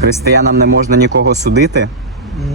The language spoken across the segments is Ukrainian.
Християнам не можна нікого судити?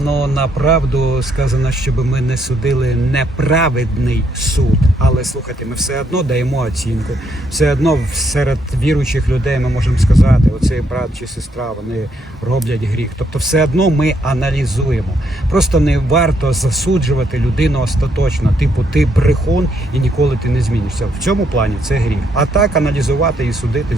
Ну, направду сказано, щоб ми не судили неправедний суд. Але слухайте, ми все одно даємо оцінку. Все одно серед віруючих людей ми можемо сказати, оцей брат чи сестра, вони роблять гріх. Тобто, все одно ми аналізуємо. Просто не варто засуджувати людину остаточно. Типу, ти брехун і ніколи ти не змінишся. В цьому плані це гріх. А так аналізувати і судити,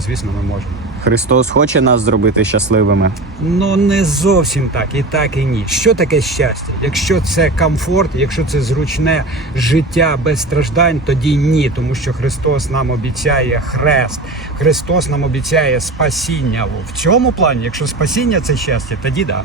звісно, ми можемо. Христос хоче нас зробити щасливими. Ну не зовсім так, і так, і ні. Що таке щастя? Якщо це комфорт, якщо це зручне життя без страждань, тоді ні, тому що Христос нам обіцяє хрест, Христос нам обіцяє спасіння. В цьому плані, якщо спасіння це щастя, тоді да.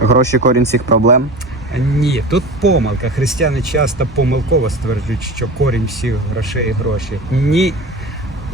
Гроші корінь всіх проблем. Ні, тут помилка. Християни часто помилково стверджують, що корінь всіх грошей гроші. Ні.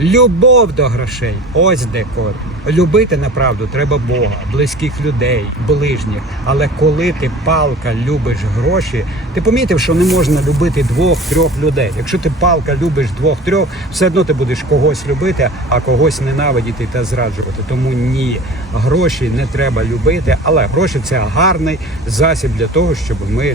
Любов до грошей, ось де корінь. Любити направду треба Бога, близьких людей, ближніх. Але коли ти палка любиш гроші, ти помітив, що не можна любити двох-трьох людей. Якщо ти палка любиш двох-трьох, все одно ти будеш когось любити, а когось ненавидіти та зраджувати. Тому ні, гроші не треба любити, але гроші це гарний засіб для того, щоб ми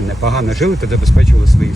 непогано жили та забезпечували свої.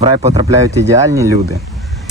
В рай потрапляють ідеальні люди.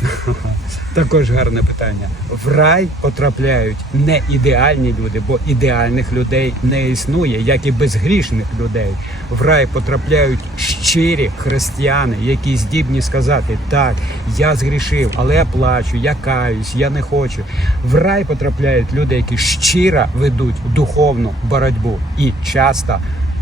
Також гарне питання. В рай потрапляють не ідеальні люди, бо ідеальних людей не існує, як і безгрішних людей. В рай потрапляють щирі християни, які здібні сказати: так, я згрішив, але я плачу, я каюсь, я не хочу. В рай потрапляють люди, які щиро ведуть духовну боротьбу і часто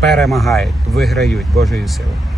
перемагають, виграють Божою силою.